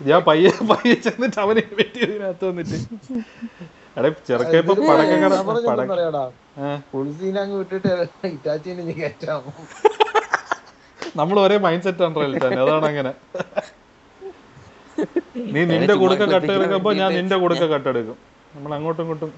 ഞാൻ പയ്യെ പയ്യെ ചെന്നിട്ട് അവനെ വെട്ടി ഇതിനകത്ത് വന്നിട്ട്. എടേ ചെറുക്ക ഇപ്പൊ നമ്മൾ ഒരേ മൈൻഡ് സെറ്റ് ആണ് അതാണ് അങ്ങനെ. നീ നിന്റെ കൊടുക്ക കട്ടെടുക്കുമ്പോ ഞാൻ നിന്റെ കൊടുക്ക കട്ടെടുക്കും നമ്മൾ അങ്ങോട്ടും ഇങ്ങോട്ടും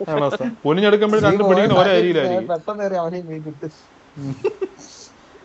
കുനിഞ്ഞെടുക്കുമ്പോഴും രണ്ട് പിടിക്കുന്ന ഒരേ അരിയിലായിരിക്കും.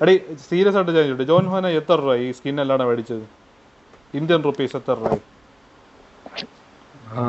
എടി സീരിയസ് ആയിട്ട് ചോദിച്ചിട്ട് ജോൺ ഹോന എത്ര രൂപ ഈ സ്കിൻ എല്ലാം മേടിച്ചത്? ഇന്ത്യൻ റുപ്പീസ് എത്ര രൂപ? ആ,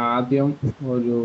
ആദ്യം ഒരു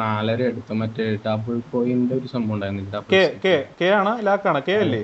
നാലര എടുത്തു. മറ്റേ ഡബിൾ കോയിന്റെ ഒരു സംഭവം ഉണ്ടായിരുന്നു ഡബിൾ കെ കെ കെ ആണ്? ലാക്കാണ് കെ അല്ലേ?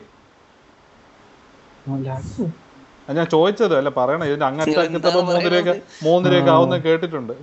ഞാൻ ചോദിച്ചത് അല്ല പറയണേ ഇതിന്റെ അങ്ങനത്തെ മൂന്ന് രൂപ മൂന്ന് രൂപ ആവുന്ന കേട്ടിട്ടുണ്ട്.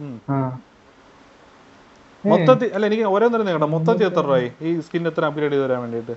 മൊത്തത്തിൽ അല്ല എനിക്ക് ഓരോന്നിരുന്നേ കേട്ടോ മൊത്തത്തിൽ എത്ര രൂപ ഈ സ്കിൻ എത്ര അപ്ഗ്രേഡ് ചെയ്ത് തരാൻ വേണ്ടിയിട്ട്?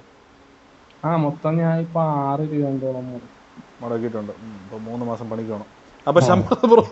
ആ മൊത്തം ഞാൻ ഇപ്പൊ ആറ് രൂപയോളം മുടക്കി. മുടക്കിയിട്ടുണ്ട്. ഇപ്പൊ മൂന്ന് മാസം പണിക്ക് വേണം അപ്പൊ ശമ്പളം ബ്രോ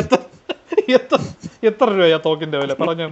എത്ര എത്ര എത്ര രൂപയാ തോക്കിന്റെ വില? പറഞ്ഞു.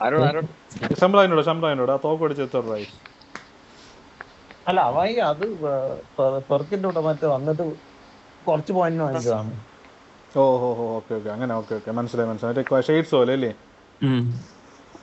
ശമ്പളോട് ശമ്പളോട് ശമ്പളം അതിനോട് ശമ്പളം അതിനോട്. ആ തോക്ക് അടിച്ച് എത്ര രൂപയായി? അല്ല അവായി അത് പെർക്കിന്റെ കൂടെ മറ്റേ വന്നിട്ട് കുറച്ച് പോയിന്റ് വാങ്ങിച്ചതാണ്. ഓ ഹോ ഹോ ഓക്കെ ഓക്കെ. അങ്ങനെ ഓക്കെ ഓക്കെ. മനസ്സിലായി മനസ്സിലായി. ഷെയ്ഡ്സ് പോലെ അല്ലേ?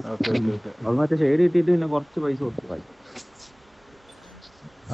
അത് മറ്റേ ഷെയർ കിട്ടിയിട്ട് പിന്നെ കുറച്ച് പൈസ കൊടുത്തു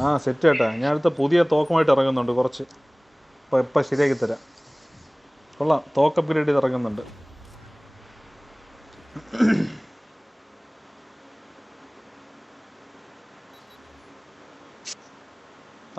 ആ സെറ്റ് കേട്ടാ ഞാൻ അടുത്ത പുതിയ തോക്കമായിട്ട് ഇറങ്ങുന്നുണ്ട് കുറച്ച്. ഇപ്പൊ ഇപ്പൊ ശരിയാക്കി തരാം. കൊള്ളാം. തോക്ക് അപ്ഗ്രേഡ് ചെയ്ത് ഇറങ്ങുന്നുണ്ട്.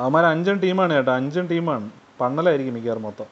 അവന്മാർ അഞ്ചും ടീമാണ് ചേട്ടാ അഞ്ചും ടീമാണ്. പണ്ണലായിരിക്കും മിക്കവാറും മൊത്തം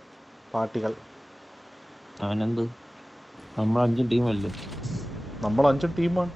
പാർട്ടികൾ. അവനെന്ത്? നമ്മൾ അഞ്ചും ടീമല്ലേ? നമ്മൾ അഞ്ച് ടീമാണ്.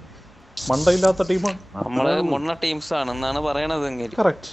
മണ്ടയില്ലാത്ത ടീമാണ്. നമ്മൾ മുന്ന ടീംസ് ആണ് എന്നാണ് പറയണത് കറക്റ്റ്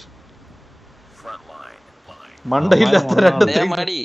മണ്ടയില്ലാത്ത രണ്ട്. മടി.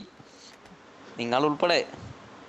നിങ്ങൾ ഉൾപ്പെടെ.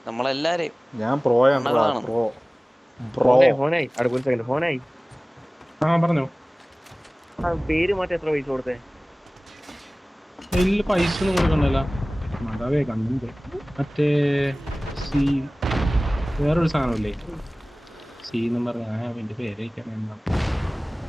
നമ്മളെല്ലാരെയും. ഞാൻ പ്രോയാണ് മണ്ടകളാണ്. പ്രോ. പ്രോ. ഫോനായി അടുത്ത സെക്കൻഡ് ഫോണായി ആ പറഞ്ഞു. ആ പേര് മാറ്റി എത്ര പൈസ കൊടുത്തേ? വലിയ പൈസ ഒന്നും കൊടുക്കണ്ടല്ല. അതാവേ കണ്ടുണ്ട് മറ്റേ സി വേറൊരു സാധനമില്ലേ? സി എന്നും പറഞ്ഞ ആ അവന്റെ പേര് കഴിക്കാൻ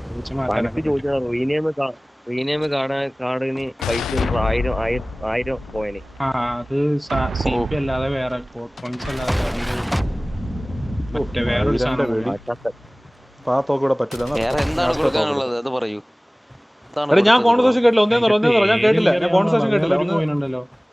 ചോദിച്ച പണക്ക് മാറ്റാനൊക്കെ ചോദിച്ചാൽ റീനെയിം കാർഡിന് പൈസ ആയിരം ആയിരം ആ അത് സി പി അല്ലാതെ വേറെ പോയിന്റ്സ് അല്ലാതെ വേറെ മറ്റേ വേറൊരു സാധനം പറ്റില്ല വേറെ എന്താണ് കൊടുക്കാനുള്ളത്? അത് പറയൂ. ഞാൻ? കോൺവെർസേഷൻ കേട്ടില്ല. ഒന്നേ ഒന്നേ ഞാൻ കേട്ടില്ല. ഞാൻ കോൺവെർസേഷൻ കേട്ടില്ല.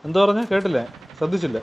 എന്താ പറഞ്ഞ? കേട്ടില്ല. ശ്രദ്ധിച്ചില്ല.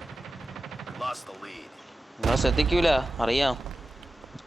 ശ്രദ്ധിക്കൂല. അറിയാം.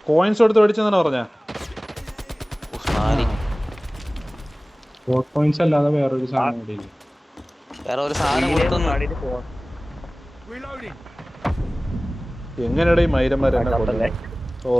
കോയിൻസ് എടുത്ത് മേടിച്ചെന്നാണ് പറഞ്ഞ? കോയിൻസ് പോയിന്റ്സ് അല്ലാതെ വേറൊരു സാധനം കൂടി വേറെ ഒരു സാധനം കൊടുത്തൊന്നും എങ്ങനെയാടാ ഈ മൈരന്മാരെ എന്നെ ചത്തല്ലേ? ഓ.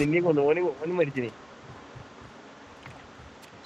നിന്നെ കൊന്നു. ഓന് ഓന് മരിച്ചിനി.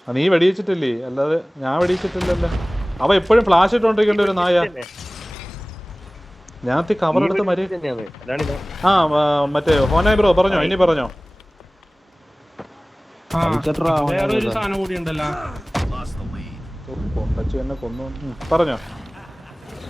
നീ വെടിയിച്ചിട്ടില്ലേ അല്ലാതെ ഞാൻ വെടിയിച്ചിട്ടില്ലല്ലോ അവ എപ്പോഴും ഫ്ലാഷ് ഇട്ടോണ്ടിരിക്കേണ്ട ഒരു നായ. ഞാൻ കവർ എടുത്ത് മരി ആ മറ്റേ ഹോനായ് ബ്രോ പറഞ്ഞോ ഇനി പറഞ്ഞോ. ആ കളിക്കട്ടെടാ, അവനെ വേറൊരു സാധനം കൂടി ഉണ്ടല്ലോ. ഓ, പൊട്ടച്ചു കൊന്നു. ഉം, പറഞ്ഞോ.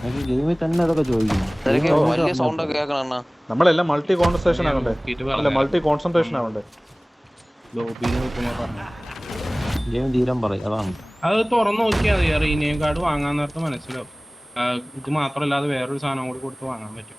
എനിക്ക് ഗെയിമിൽ തന്നെ അതൊക്കെ ചോദിക്കുന്നു. ഇത്രയ്ക്ക് വലിയ സൗണ്ട് കേൾക്കണം അണ്ണാ. നമ്മളെല്ലാം മൾട്ടി കോൺസെൻട്രേഷൻ ആകണ്ടേ അല്ല മൾട്ടി കോൺസെൻട്രേഷൻ ആവണ്ടേ? ലോബിയിൽ നിൽക്കുമ്പോ പറഞ്ഞു ഗെയിം തീരാൻ പറയും അതാണ്. അത് തുറന്നു നോക്കിയാൽ മതി റീനെയിം കാർഡ് വാങ്ങാൻ നേരത്തെ മനസ്സിലാവും. ഇത് മാത്രമല്ലാതെ വേറൊരു സാധനം കൂടി കൊടുത്ത് വാങ്ങാൻ പറ്റും.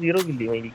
സീറോ മൈലി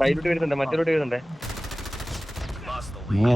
കയ്യിലോട്ട് വരുന്നുണ്ട് മറ്റൊരോട്ട് വരുന്നുണ്ടേ. നീ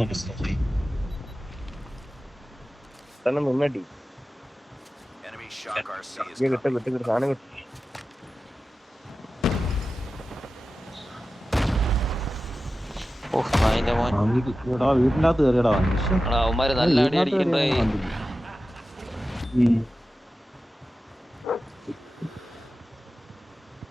തന്നെ നിന്നടി. കിട്ടും കിട്ടും കിട്ടും സാധനം കിട്ടും ഓ അതിന്റെ മോൻ വാങ്ങിക്ക്. എടാ വീട്ടിന്റെ അകത്ത് കയറിയടാ. അവന്മാര് നല്ല അടി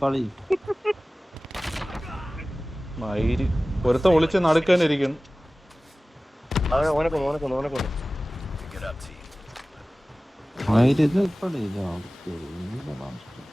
കളി. മയിര് ഒരുത്ത ഒളിച്ച് നടക്കാനിരിക്കുന്നു. മയിൽ ഇത് ഇപ്പഴേ ഇത് അവർക്ക് ഇല്ല നഷ്ടം. ലിച്ചാനെ ലെഫ്റ്റ് ഉണ്ട് ലെഫ്റ്റ് ഉണ്ട് ലെഫ്റ്റ് ഉണ്ട് ബാക്കിൽ പറഞ്ഞ് നീ വന്ന് മയിരി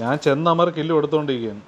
ഞാൻ ചെന്ന് അമർ കില്ല് കൊടുത്തോണ്ടിരിക്കുന്നു.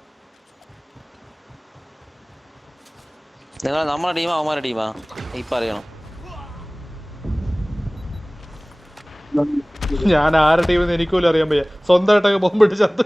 നിങ്ങൾ നമ്മളെ ടീമാ അവന്മാരുടെ ടീമാ ഇപ്പൊ അറിയണം. ഞാൻ ആരുടെ ടീമെന്ന് എനിക്കൂല അറിയാൻ പയ്യ സ്വന്തമായിട്ടൊക്കെ ബോംബിട്ട് ചത്ത്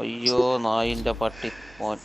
അയ്യോ നായിന്റെ പട്ടി മോൻ.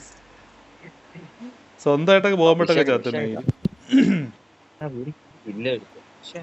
സ്വന്തമായിട്ടൊക്കെ ബോംബിട്ടൊക്കെ ചത്ത് വിഷയം ആ, ഒരു കില്ല എടുത്തു. ശ്ശെ.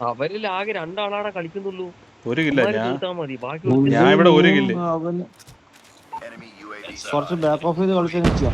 അവരിൽ ആകെ രണ്ടാളാടെ കളിക്കുന്നുള്ളൂ. ഒരു കില്ല ഞാൻ മതി. ബാക്കി ഞാൻ ഇവിടെ ഒരു കില്ല്. അവന് കുറച്ച് ബാക്ക് ഓഫ് ചെയ്ത് കളിച്ചാൽ നിൽക്കുക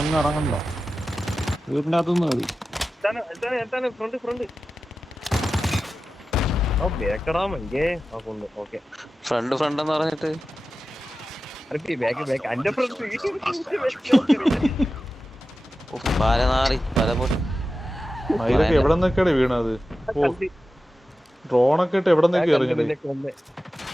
ഒന്നും ഇറങ്ങണ്ട? വീടിന്റെ അകത്തുനിന്ന് കളി. ഫ്രണ്ട് ഫ്രണ്ട് ആ ബേക്കടാ മയ്യേ ആ കൊണ്ട്. ഓക്കെ. ഫ്രണ്ട് ഫ്രണ്ട് എന്ന് പറഞ്ഞിട്ട്? ബാക്ക് ബാക്ക് അന്റെ ഫ്രണ്ട് ഉഫ്, പാലനാറി പല പൊട്ടി. മയിലൊക്കെ എവിടെ നിന്നൊക്കെയാണ് വീണത്? ഓ ഡ്രോണൊക്കെ ഇട്ട് എവിടെ നിന്നൊക്കെ ഇറങ്ങിയത്?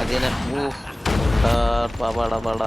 അതിനെ ഉണ്ടാ, പട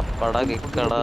അപ്പട കിക്കട.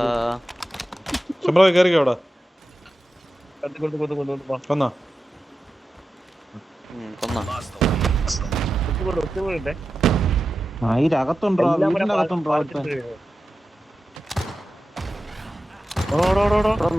ചമ്പ്ര കയറിക്കോ അവിടെ. കൊണ്ടു കൊണ്ടു കൊണ്ടു കൊണ്ടു കൊന്നാ? കൊന്ന? ആ ഈ അകത്തുണ്ടോ വീടിന്റെ അകത്തുണ്ടോ ഒരുത്തൻ? എടാ,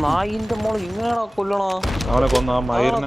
നായിന്റെ മോൾ ഇങ്ങനെയാണോ കൊല്ലണോ? അവനെ കൊന്ന ആ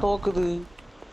തോക്കുത്?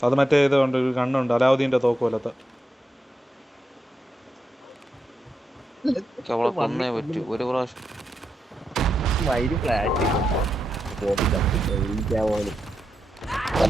അത് മറ്റേ ഇത് ഒരു കണ്ണുണ്ട് അലാവുദ്ദീന്റെ തോക്ക് പോലത്തെ. അവളെ കൊന്നേ പറ്റൂ ഒരു പ്രാവശ്യം.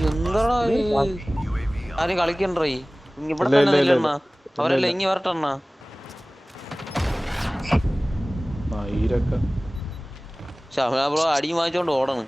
എന്താടാ ആരും കളിക്കണ്ടേ? ഇവിടെ തന്നെ അവരല്ല ഇങ്ങി വരട്ടെണ്ണ. ഷമ ബ്രോ അടി വാങ്ങിച്ചോണ്ട് ഓടണം.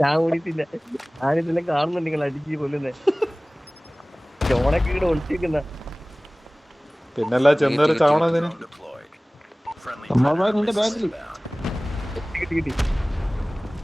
ഞാൻ ഓടിയിട്ടില്ല. ഞാനിതെല്ലാം കാണുന്നുണ്ട് നിങ്ങൾ അടിച്ച് കൊല്ലുന്നേ. ജോണൊക്കെ ഇവിടെ ഒളിച്ചിരിക്കുന്ന. പിന്നല്ല ചെന്നേരം ചാവണതിന് നമ്മളെ ബാഗ് നിന്റെ ബാഗിൽ കിട്ടി കിട്ടി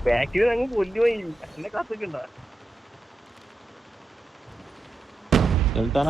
ബാക്കിൽ അങ്ങ് കൊല്ലുപോയി എന്നെ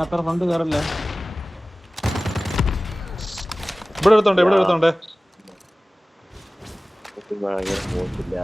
അത്ര ഫണ്ട് കയറല്ലേ ഇവിടെ എടുത്തോണ്ടേ ഇവിടെ എടുത്തോണ്ടേ പോത്തില്ല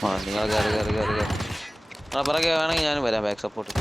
ആ നിങ്ങൾ കയറി കയറി കയറി കയറി ആ പിറകെ വേണമെങ്കിൽ ഞാനും വരാം ബാക്ക് സപ്പോർട്ട്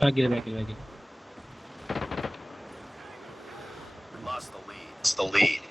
ബാക്കിൽ ബാക്കിൽ ബാക്കിൽ അടിക്കുന്നത്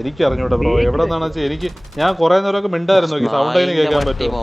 എനിക്ക് അറിഞ്ഞൂടെ ബ്രോ. എവിടെ നിന്നാണെന്ന് വെച്ചാൽ എനിക്ക് ഞാൻ കുറെ നേരമൊക്കെ മിണ്ടായിരുന്നു സൗണ്ട് അതിന് കേൾക്കാൻ പറ്റും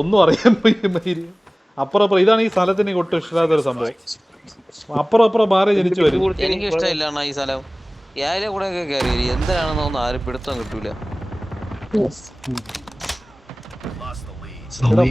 ഒന്നും അറിയാൻ പോയി അപ്പുറം അപ്പുറം ഇതാണ് ഈ സ്ഥലത്തിന് ഒട്ടും ഇഷ്ടമില്ലാത്ത ഒരു സംഭവം. അപ്പുറം അപ്പുറം മാറി ജനിച്ചു വരും. എനിക്ക് ഇഷ്ടമില്ല ഈ സ്ഥലം? ഏലെ കൂടെ കയറി എന്തിനാണെന്നൊന്നും ആരും പിടുത്തം കിട്ടൂല.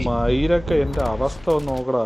മയിലൊക്കെ എന്റെ അവസ്ഥ ഒന്ന് നോക്കടാ.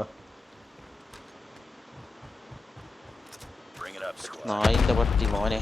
നായിന്റെ പട്ടി മോനെ.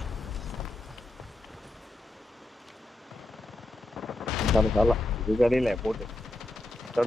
ഇത് കളിയില്ലേ പോട്ട്.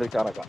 ഉഷാറാക്കാം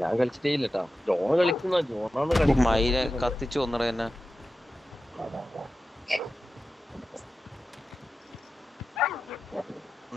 ഞാൻ കളിച്ചിട്ടേ ഇല്ല കേട്ടാ ജോൺ കളിക്കുന്ന ജോണാണ് കളിക്കുന്നത്. മയിലെ കത്തിച്ചു വന്നട തന്നെ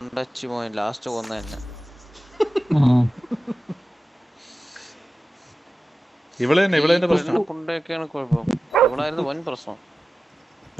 ഉണ്ടച്ചു മോൻ ലാസ്റ്റ് കൊന്ന തന്നെ ഇവൾ തന്നെ ഇവളെ പ്രശ്നം. കൊണ്ടൊക്കെയാണ് കുഴപ്പം. ഇവളായിരുന്നു വൻ പ്രശ്നം.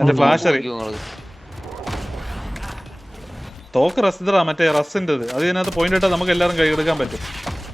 എന്റെ ഫ്ലാഷ് അറിയും? തോക്ക് റസിദറാ മറ്റേ റസിന്റെത് അത് ഇതിനകത്ത് പോയിന്റ് ഇട്ടാൽ നമുക്ക് എല്ലാവരും കൈയെടുക്കാൻ പറ്റും.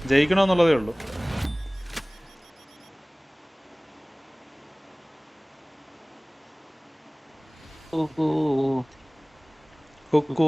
ജയിക്കണമെന്നുള്ളതേ ഉള്ളൂ. കുക്കു. കുക്കു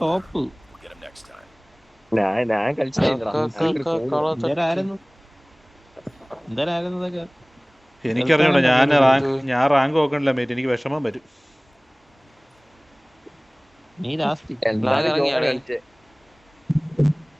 ടോപ്പ് ഞാൻ ഞാൻ എന്തേരായിരുന്നു ഇതൊക്കെ? എനിക്കറിഞ്ഞൂടാ ഞാൻ റാങ്ക് ഞാൻ റാങ്ക് നോക്കണില്ല മേറ്റ് എനിക്ക് വിഷമം വരും.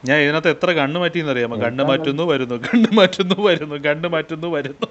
ഞാൻ ഇതിനകത്ത് എത്ര കണ്ണ് മാറ്റിയെന്ന് അറിയാമോ കണ്ണ് മാറ്റുന്നു വരുന്നു കണ്ണ് മാറ്റുന്നു വരുന്നു കണ്ണ് മാറ്റുന്നു വരുന്നു.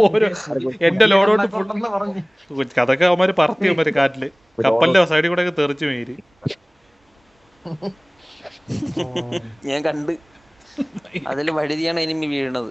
ഓരോ എന്റെ ലോഡോട്ട് പറഞ്ഞു. കഥക്കെ അവന്മാര് പറത്തി അവന്മാര് കാറ്റിൽ കപ്പലിന്റെ സൈഡിൽ കൂടെ ഒക്കെ തെറിച്ചു മേരി. ഞാൻ കണ്ട്. അതിൽ വഴുതിയാണ് എനിമി വീഴണത്.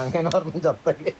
അങ്ങനെ പറഞ്ഞു ചത്തല്ലേ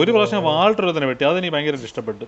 ഒരു പ്രാവശ്യം വാൾട്ടൊരുത്തനെ വെട്ടി. അതെനിക്ക് ഭയങ്കര ഇഷ്ടപ്പെട്ടു.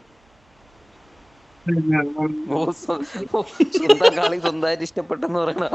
സ്വന്തം കളി സ്വന്തമായിട്ട് ഇഷ്ടപ്പെട്ടെന്ന് പറയണ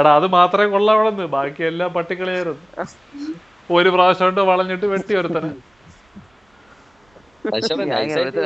എടാ അത് മാത്രമേ കൊള്ളാവളന്ന് ബാക്കി എല്ലാം പട്ടിക്കളിയായിരുന്നു ഒരു പ്രാവശ്യം കൊണ്ട് വളഞ്ഞിട്ട് വെട്ടി ഒരുത്തനെ. അശ്വരൻ ഞാൻ nice ആയിട്ട്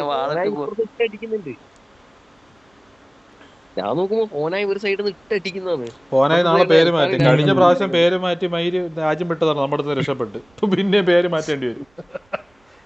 ഞാൻ നോക്കുമ്പോ ഫോനായി ഒരു സൈഡിൽ നിന്ന് ഇട്ടടിക്കുന്നതാണ്. ഓനായി നാളെ പേര് മാറ്റി. കഴിഞ്ഞ പ്രാവശ്യം പേര് മാറ്റി മൈര് രാജ്യം വിട്ടതാണ് നമ്മുടെ അടുത്ത് രക്ഷപ്പെട്ട്. പിന്നെ പേര് മാറ്റേണ്ടി വരും.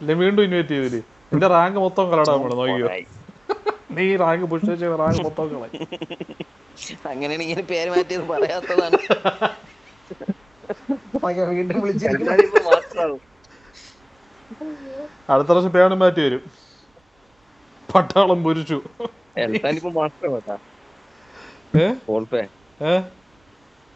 ഇല്ല വീണ്ടും ഇൻവൈറ്റ് ചെയ്തില്ലേ? നിന്റെ റാങ്ക് മൊത്തം കളടാ നമ്മൾ നോക്കിയോ നീ റാങ്ക് പുഷ് റാങ്ക് മൊത്തം കളയും അങ്ങനെയാണ് ഇങ്ങനെ പേര് മാറ്റിയത് പറയാത്തതാണ്. വീണ്ടും അടുത്ത പ്രാവശ്യം പേര് മാറ്റി വരും. പട്ടാളം പൊരിച്ചു എൽത്താൻ ഇപ്പൊ മാസ്റ്റർ കേട്ടാ. ഫോൺ പേ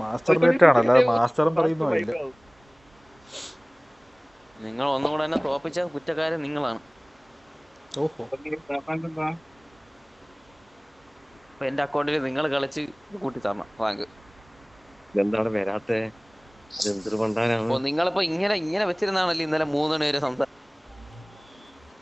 മാസ്റ്റർ ബെറ്റ് മാസ്റ്ററും പറയുന്നില്ല നിങ്ങൾ ഒന്നും കൂടെ തോപ്പിച്ച കുറ്റക്കാരൻ നിങ്ങളാണ്. അപ്പൊ എന്റെ അക്കൗണ്ടിൽ നിങ്ങൾ കളിച്ച് കൂട്ടി തരണം ബാങ്ക് എന്താണ് വരാത്തെ? എന്തൊരു പണ്ടാനാണ് നിങ്ങളിപ്പോ ഇങ്ങനെ ഇങ്ങനെ വെച്ചിരുന്നാണല്ലോ ഇന്നലെ മൂന്ന് പേര് സംസാരിക്കും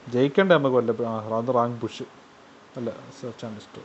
ജയിക്കണ്ടേ നമുക്ക് വല്ല റാങ്ക് റാങ്ക് പുഷ്. അല്ല സെർച്ച് ആൻഡ് ഡിസ്റ്റോ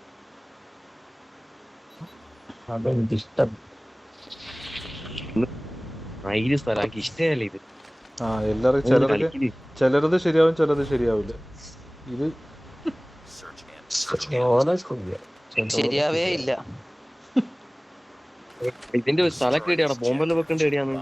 അതെനിക്ക് ഇഷ്ടം മയിൽ സ്ഥലമാക്കി ഇഷ്ടമല്ലേ ഇത്? ആ എല്ലാവർക്കും ചിലർക്ക് ചിലരത് ശരിയാവും ചിലത് ശരിയാവില്ല. ഇത്. ശരിയാവേ ഇല്ല. ഇതിന്റെ ഒരു സ്ഥലമൊക്കെ എവിടെയാണ് ബോംബെല്ലാം വെക്കേണ്ട എവിടെയാണ്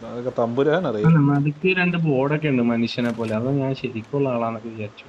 അതൊക്കെ തമ്പുരാൻ അറിയാം നടുക്ക് രണ്ട് ബോർഡൊക്കെ ഉണ്ട് മനുഷ്യനെ പോലെ. അത് ഞാൻ ശരിക്കുള്ള ആളാണെന്ന് വിചാരിച്ചു.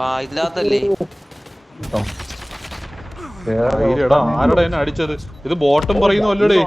ആ ഇല്ലാത്തല്ലേ വേറെ എടാ ആരടാ എന്നെ അടിച്ചത്? ഇത് ബോട്ടം പറയുന്നു അല്ലടേ.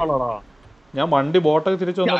ഞാൻ വണ്ടി ബോട്ടൊക്കെ തിരിച്ചു വന്നു.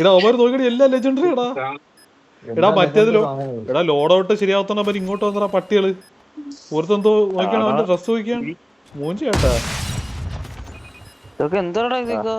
എടാ അവർ നോക്കിയിട്ട് എല്ലാം ലെജൻഡറി എടാ. എടാ മറ്റേതിലോ എടാ ലോഡ് ഔട്ട് ശരിയാവത്തോണ്ട് അവർ ഇങ്ങോട്ട് വന്നടാ പട്ടികൾ. ഒരുത്തെന്തോ നോക്കിയാണ് അവന്റെ ഡ്രസ് നോക്കിയാണ്. മൂഞ്ചി കേട്ടാ ഇതൊക്കെ എന്താടാ ഇതൊക്കെ?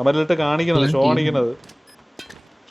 അമരലിട്ട് കാണിക്കുന്നത്. ഷോ കാണിക്കുന്നത്.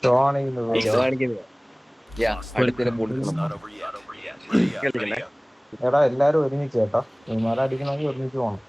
ഷോ കാണിക്കുന്നത് യാ അടുത്തിനെ പൊളിക്കണം എടാ എല്ലാരും ഒരുമിച്ച് കേട്ടോ. ഇമാരെ അടിക്കണമെങ്കിൽ ഒരുമിച്ച് പോണം.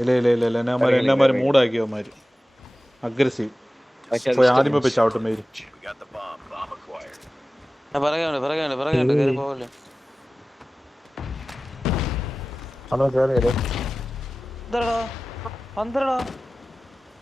ഇല്ല ഇല്ല ഇല്ല ഇല്ല. എന്നാമാര് എന്നാമാര് മൂടാക്കി അവന്മാര് അഗ്രസീവ്. പോയി ആദ്യം പോയി ചവിട്ടും മേരി. പിറകെയുണ്ട് പിറകെയുണ്ട് പിറകെയുണ്ട്. കയറി പോവല്ലേ. അതോ കേറി വരും എന്താടാ? പന്തരടാ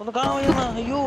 ഒന്ന് കാണാൻ വയ്യെന്നാ. അയ്യോ.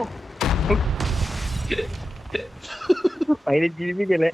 അതിനെ ജീവിക്കല്ലേ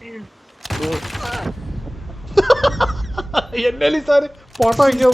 സാറ് ഫോട്ടോ വയ്ക്കാൻ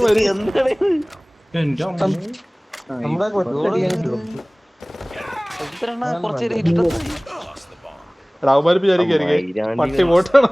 വിചാരിക്കായിരിക്കും പട്ടി പോട്ടാണ്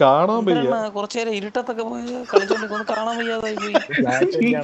കാണാൻ വയ്യ. കുറച്ച് നേരം ഇരുട്ടത്തൊക്കെ പോയി കളിച്ചോണ്ടിരിക്കുന്നു കാണാൻ വയ്യാതായി പോയി.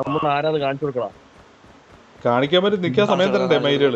നമ്മൾ ആരാന്ന് കാണിച്ചു കൊടുക്കണം? കാണിക്കാൻ പറ്റും നിക്കാൻ സമയം തരണ്ടേ മൈലുകൾ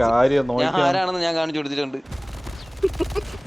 കാര്യം ഞാൻ ആരാണെന്ന് ഞാൻ കാണിച്ചു കൊടുത്തിട്ടുണ്ട്.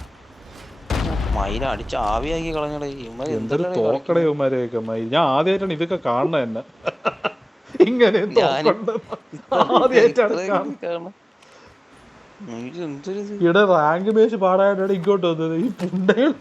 മയില അടിച്ച് ആവിയാക്കി കളഞ്ഞടേ. ഇവന്മാര് എന്തൊരു തോക്കടേ ഇവന്മാരെയൊക്കെ മയിൽ ഞാൻ ആദ്യമായിട്ടാണ് ഇതൊക്കെ കാണുന്നത് തന്നെ ഇങ്ങനെ കാണണം. ഇവിടെ റാങ്ക് മേശ് പാടാനാണ് ഇങ്ങോട്ട് വന്നത്. ഈ പുണ്ടകൾ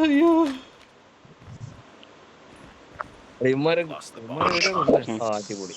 അയ്യോ. അടിപൊളി.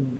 ഉം.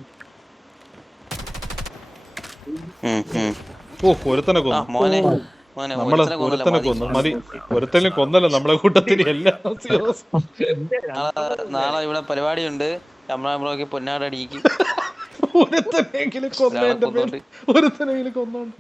ഓ ഒരുത്തനെ കൊന്നു. മോനെ മോനെ നമ്മളെ ഒരുത്തനെ. കൊന്നു. മതി. ഒരുത്തനെ കൊന്നല്ലോ നമ്മളെ കൂട്ടത്തിന് എല്ലാം നാളെ ഇവിടെ പരിപാടിയുണ്ട്. ചമ്രാമ്പ്രോക്ക് പൊന്നാട് അടിക്കും ഒരുത്തനെങ്കിലും പേര്. ഒരുത്തനെങ്കിലും കൊന്നോണ്ട്.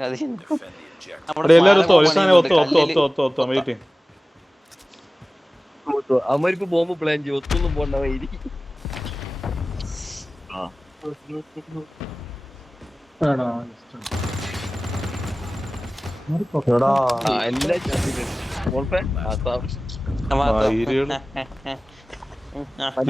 എല്ലാരും ഒത്തോ ഒരുത്താനെ ഒത്തോ ഒത്തോ ഒത്തോ ഒത്തോ ഒത്തോ വെയിറ്റ് അമ്മരിപ്പോ ബോംബ് പ്ലാൻ ചെയ്യും. ഒത്തൊന്നും പോണ്ട എടാ,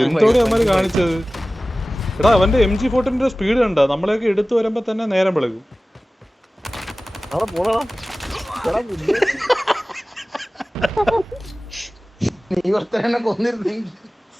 എന്തോടെ കാണിച്ചത്? എടാ അവന്റെ എം ജി ഫോർട്ടിന്റെ സ്പീഡ് കണ്ട. നമ്മളെയൊക്കെ എടുത്തു വരുമ്പോ തന്നെ നേരം വിളകും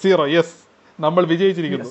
സീറോ യെസ് നമ്മൾ വിജയിച്ചിരിക്കുന്നു.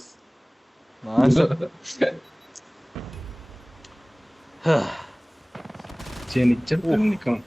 ജനിച്ചിട്ട് നിക്കണം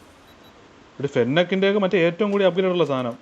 ഒരു ഫെന്നക്കിന്റെ ഒക്കെ മറ്റേ ഏറ്റവും കൂടി അപ്ഗ്രേഡ് ഉള്ള സാധനം.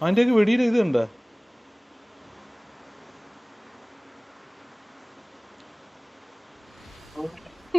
അതിന്റെയൊക്കെ വെടിയിൽ ഇത് ഉണ്ട്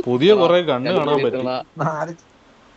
പുതിയ കുറെ കണ്ണ് കാണാൻ പറ്റും.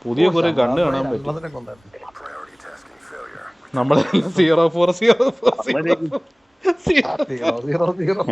പുതിയ കുറെ കണ്ണ് കാണാൻ പറ്റും. നമ്മളെ zero four zero four zero zero zero zero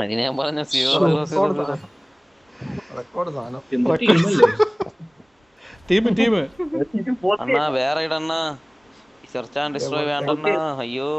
zero record സാധനം. ടീം ടീം അണ്ണാ വേറെ ഇടണ്ണാ സെർച്ച് ആൻഡ് ഡിസ്ട്രോയ് വേണ്ടണ്ണാ അയ്യോ.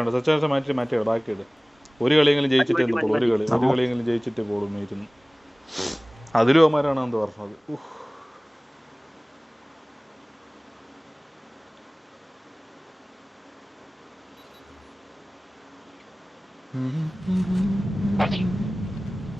ഉണ്ട്. ആൻഡ് മാറ്റി ബാക്കി ഇട് ഒരു കളിയെങ്കിലും ജയിച്ചിട്ടേ പോകും ഒരു കളി ഒരു കളിയെങ്കിലും ജയിച്ചിട്ടേ പോളും ഇരുന്നു അതിലും അവന്മാരാണ് എന്ത് പറഞ്ഞത്? ഉഫ്.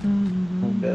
ഇതേ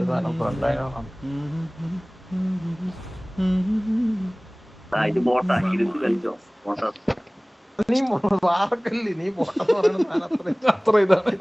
ഇത് ബോട്ടാ ഇരുന്ന് കളിച്ചോ? ബോട്ടാ നീ വാറക്കല്ലേ നീ പോട്ടെന്ന് പറയുന്ന അത്ര. ഇതാണ്.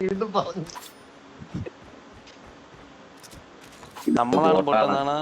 വീണ്ടും പറഞ്ഞു. നമ്മളാണ് പൊട്ടെന്നാണ്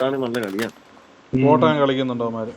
ബോട്ടാണ് നല്ല കളിയാണ്. ബോട്ടാൻ കളിക്കുന്നുണ്ടോ അവന്മാര്?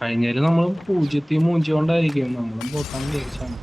കഴിഞ്ഞാൽ നമ്മൾ പൂജ്യത്തി മൂഞ്ചി കൊണ്ടായിരിക്കും നമ്മളും ബോട്ടാൻ വിചാരിച്ചാണ്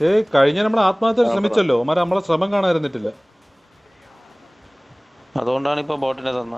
ഏ കഴിഞ്ഞ നമ്മൾ ആത്മഹത്യ ശ്രമിച്ചല്ലോ. അവന്മാര് നമ്മളെ ശ്രമം കാണാതിരുന്നിട്ടില്ല. അതുകൊണ്ടാണ് ഇപ്പൊ ബോട്ടിനെ തന്ന.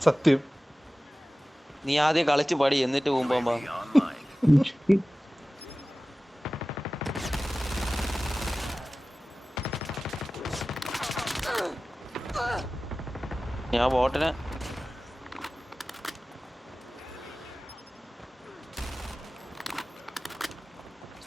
സത്യം. നീ ആദ്യം കളിച്ചു പടി എന്നിട്ട് പോകുമ്പോ ഞാൻ ബോട്ടിനെ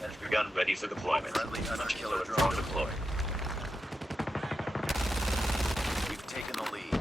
Sentry gun ready for deployment. Friendly hunter killer drone deployed. We've taken the lead.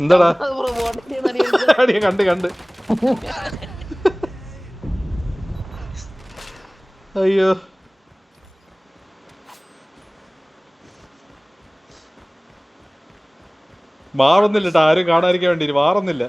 എന്താടാ അടിയെ കണ്ട് കണ്ട് അയ്യോ മാറുന്നില്ല കേട്ടോ ആരും കാണാതിരിക്കാൻ വേണ്ടി മാറുന്നില്ല.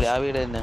പ്രാവിയുടെ തന്നെ.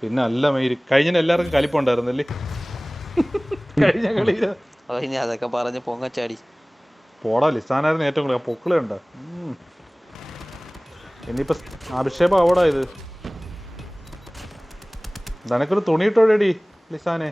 പിന്നെ അല്ല മയിര് കഴിഞ്ഞ എല്ലാവർക്കും കലിപ്പുണ്ടായിരുന്നല്ലേ കഴിഞ്ഞ കളിയിൽ. അത് ഇനി അതൊക്കെ പറഞ്ഞ് പൊങ്ങച്ചാടി. പോടാ ലിസാനായിരുന്നു ഏറ്റവും കൂടുതൽ. പൊക്കിളുണ്ട് ഇനിയിപ്പോ അഭിഷേപം അവിടാ ഇത്? നിനക്കൊരു തുണി ഇട്ടോടേടി ലിസാനെ.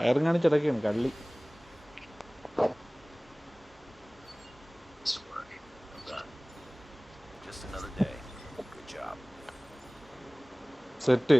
വയറും കാണിച്ചിടക്കാണ് കള്ളി. സെറ്റ്.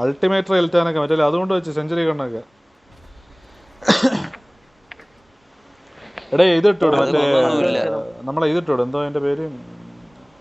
അൾട്ടിമേറ്റർ എൽറ്റാനൊക്കെ മറ്റേ അതുകൊണ്ട് വെച്ച് സെഞ്ചുറി കണ്ണൊക്കെ. എടേ ഇത് മറ്റേ. നമ്മളെ ഇത് എന്തോ അതിന്റെ പേര്?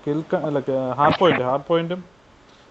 കിൽക്ക അല്ല ഹാർഡ് പോയിന്റ് ഹാർഡ് പോയിന്റും.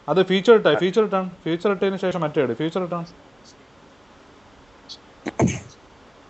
അത് ഫീച്ചർ ഇട്ടാ ഫീച്ചർ ഇട്ടാണ്. ഫീച്ചർ ഇട്ടതിന് ശേഷം മറ്റേ ഇട് ഫീച്ചർ ഇട്ടാണ്.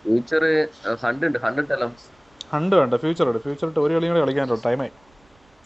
ഫ്യൂച്ചർ ഹണ്ട് ഉണ്ട് ഹണ്ട് ഇട്ടല്ലോ ഹണ്ട് വേണ്ട ഫ്യൂച്ചർ ഇട് ഫ്യൂച്ചർ ഇട്ട് ഒരു കളിയും കൂടെ കളിക്കാനോ ടൈമായി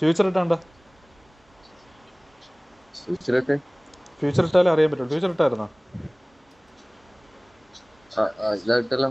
ഫ്യൂച്ചർ ഇട്ടാണ്ട ഫ്യൂച്ചർ ഇട്ടാലേ അറിയാൻ പറ്റുള്ളൂ ഫ്യൂച്ചർ ഇട്ടായിരുന്നോ? ആ ആ, ഇതാ ഇട്ടല്ലോ.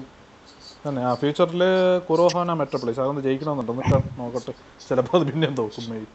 തന്നെ. ആ ഫ്യൂച്ചറിൽ കുറോഹാന പ്ലേസ് അതൊന്ന് ജയിക്കണമെന്നുണ്ട് എന്നിട്ട് നോക്കട്ടെ. ചിലപ്പോൾ അത് പിന്നെ തോക്കും മെയ്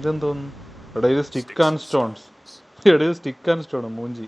ഇതെന്തോന്നു? ഇടയിൽ സ്റ്റിക്ക് ആൻഡ് സ്റ്റോൺസ് ഇടയിൽ സ്റ്റിക്ക് ആൻഡ് സ്റ്റോൺ മൂഞ്ചി.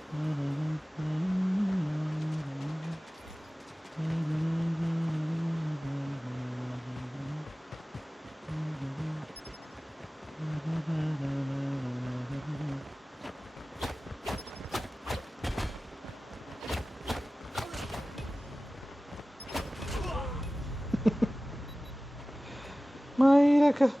Mayraka.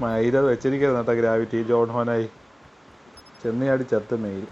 മയില വെച്ചിരിക്കുന്നത് കേട്ടോ ഗ്രാവിറ്റി ജോൺ ഹോനായി ചെന്നയാടി ചത്ത് മെയിൽ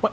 my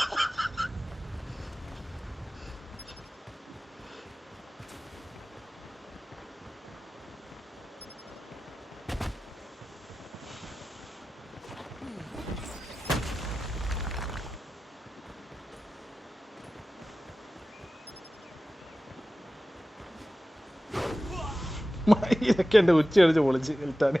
മയിലൊക്കെ എന്റെ ഉച്ച അടിച്ച് പൊളിച്ച് കിട്ടാണ്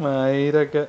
മയിലൊക്കെ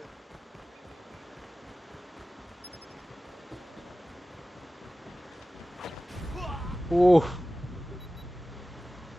ഓ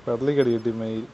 പള്ളിക്കടി കിട്ടി മയിൽ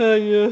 അയ്യോ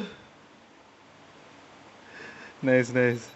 നൈസ് നൈസ്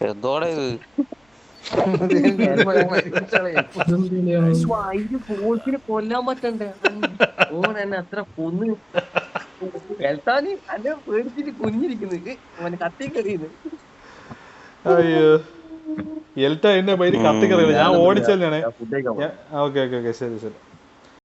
എന്തോടെ ഇത് പോലീസിനെ കൊല്ലാൻ പറ്റണ്ടേ ഓൻ എന്നെ അത്ര കൊന്ന് വെൽത്താന് അന്നെ പേടിച്ചിട്ട് കുഞ്ഞിരിക്കുന്നത് അവന് കത്തി കറിയുന്നു അയ്യോ. എൽറ്റ എന്നെ പൈര് കത്തിക്കറിയില്ല ഞാൻ ഓടിച്ചല്ലേ ഓക്കെ ഓക്കെ ഓക്കെ. ശരി ശരി.